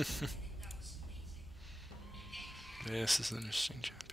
this is an interesting championship.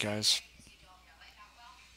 Guys.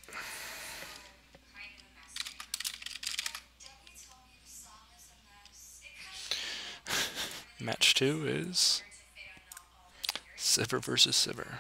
Match two is Sivir versus Sivir.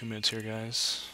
Two minutes here, guys.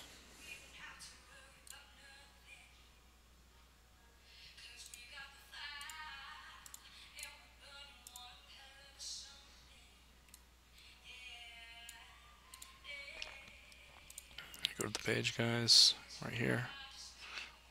Go to the page, guys, right here,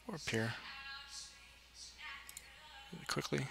or up here, really quickly.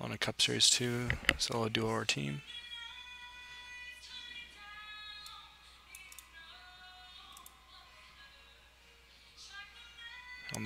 On a Cup Series 2, solo duo or team.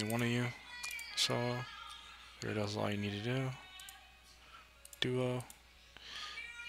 Only one of you. Solo. Here does all you need to do. Duo.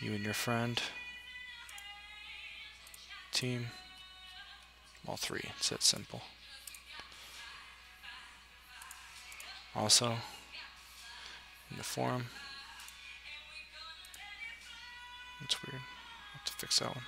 You and your friend. Team. All three. It's that simple. Also, in the forum. That's weird. i have to fix that one.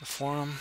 The forum.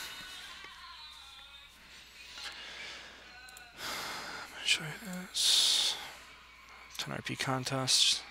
You this. 10 RP contest.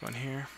Go in here.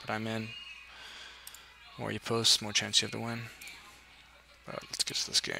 But I'm in. The more you post, more chance you have to win. But let's get to this game.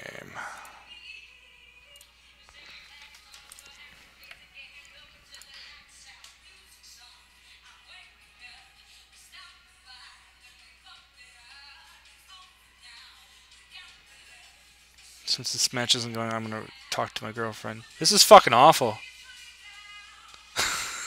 Since this match isn't going, I'm gonna talk to my girlfriend. This is fucking awful.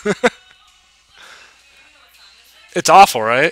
it's awful, right?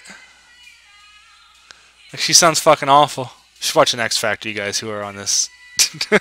Like she sounds fucking awful. You should watch an X Factor, you guys who are on this.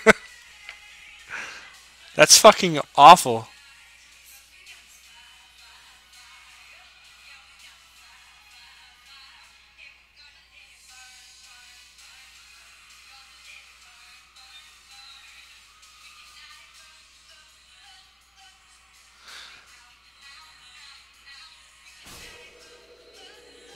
That's fucking awful.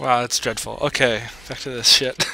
Wow, that's dreadful. Okay, back to this shit.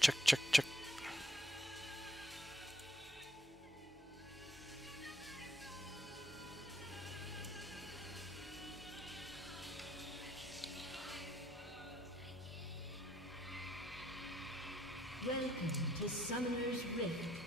check, check, check. Welcome to Summoner's Rift.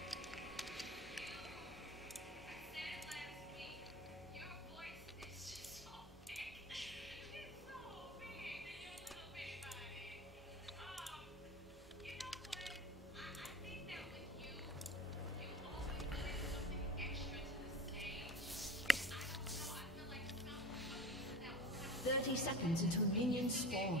30 seconds until minions spawn.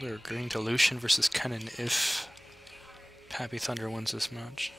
They're agreeing to versus Kennen if Pappy Thunder wins this match.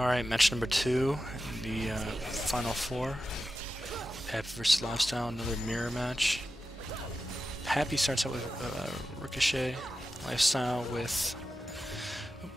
Alright, match number two, the uh, final four. Pappy versus Lifestyle, another mirror match. Pappy starts out with uh, Ricochet, Lifestyle with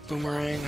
Boomerang.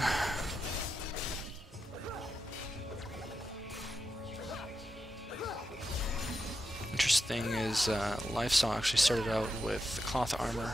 Interesting is uh, Lifestyle actually started out with the cloth armor,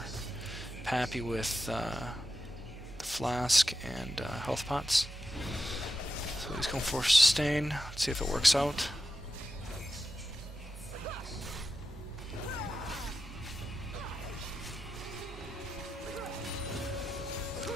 Pappy with uh, the flask and uh, health pots. He's going for sustain. Let's see if it works out.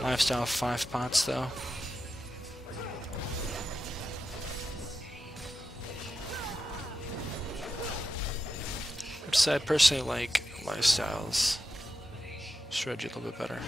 Lifestyle five pots though. I'd say I personally like lifestyles strategy a little bit better.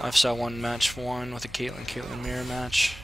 Lifestyle won match one with a Caitlyn Caitlyn mirror match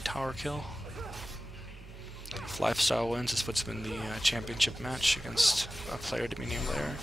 tower kill. If Lifestyle wins, this puts him in the uh, championship match against a player to be named later.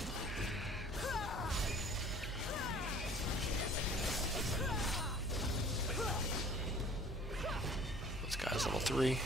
This guy's level three.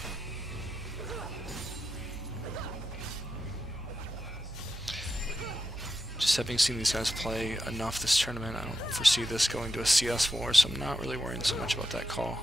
Just having seen these guys play enough this tournament, I don't foresee this going to a CS war, so I'm not really worrying so much about that call.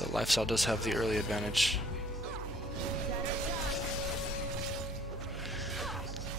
The lifestyle does have the early advantage.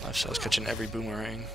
Lifestyle's catching every boomerang.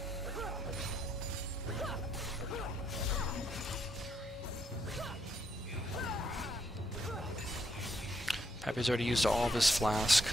Pappy's already used all of his flask,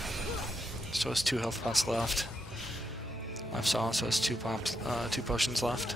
so has two health pots left. Lifestyle also has two pops, uh, two potions left.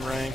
Boomerang.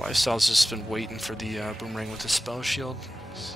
Lifestyle's just been waiting for the uh, boomerang with the spell shield.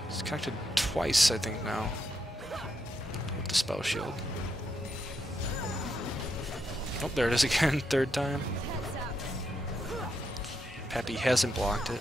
He's connected twice, I think, now. With the spell shield. Oh, there it is again, third time. Pappy hasn't blocked it.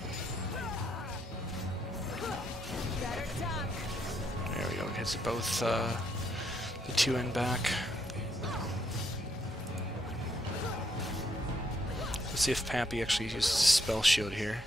Hits both uh, the two end back. Let's see if Pappy actually uses spell shield here.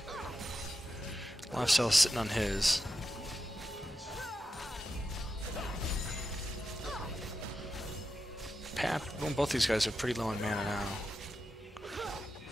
Lifestyle's sitting on his. Pap, well, both these guys are pretty low on mana now.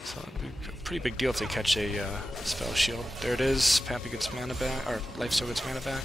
So it'd be a pretty big deal if they catch a uh, spell shield. There it is. Pappy gets mana back, or Lifestyle gets mana back,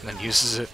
and then uses it.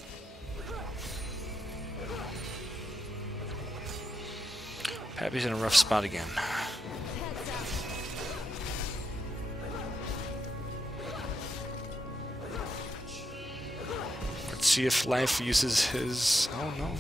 Pappy's in a rough spot again. Let's see if Life uses his... Oh no.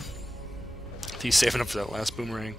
He's saving up for that last boomerang.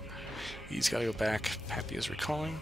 He's got to go back. Pappy is recalling.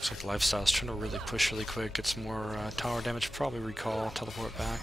Looks like Lifestyle's trying to really push really quick, get some more uh, tower damage, probably recall, teleport back.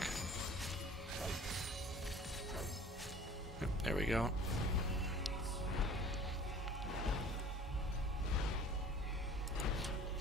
There we go.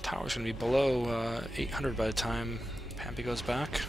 Tower's to be below uh, 800 by the time Pappy goes back.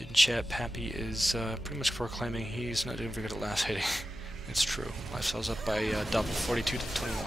In chat, Pappy is uh, pretty much proclaiming he's not doing very good at last hitting. It's true. Lifestyle's up by uh, double, 42 to 21.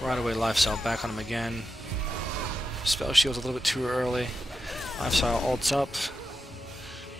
Right away, Lifestyle back on him again. Spell shield's a little bit too early. Lifestyle ults up.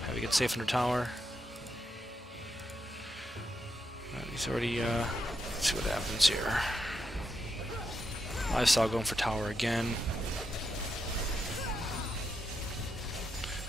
Have to get safe under tower. And he's already, uh, let's see what happens here. Lifestyle going for tower again.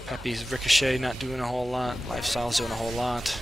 Pappy's Ricochet not doing a whole lot. Lifestyle's doing a whole lot.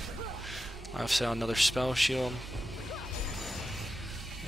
Lifestyle another spell shield.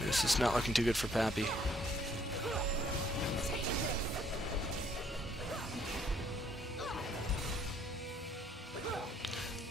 This is not looking too good for Pappy.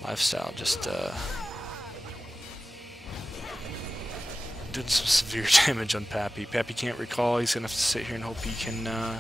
Lifestyle just uh, did some severe damage on Pappy. Pappy can't recall. He's gonna have to sit here and hope he can uh,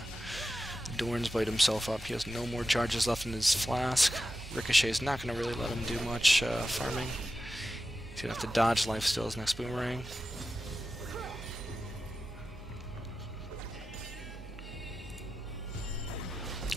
Doran's blade himself up. He has no more charges left in his flask. Ricochet's not gonna really let him do much uh, farming. He's gonna have to dodge life steal his next boomerang.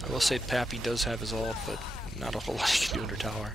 I will say Pappy does have his ult, but not a whole lot he can do under tower.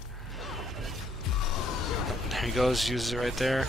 There he goes, uses it right there.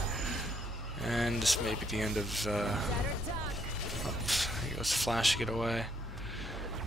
And this may be the end of... Uh, oh, he goes flash to get away.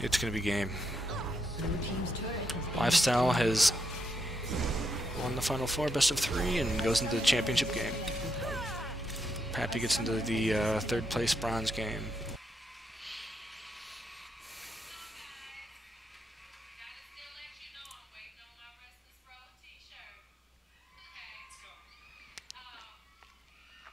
It's going to be game. Lifestyle has won the Final Four, best of three, and goes into the championship game. Pappy gets into the uh, third place bronze game.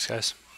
Thanks, guys.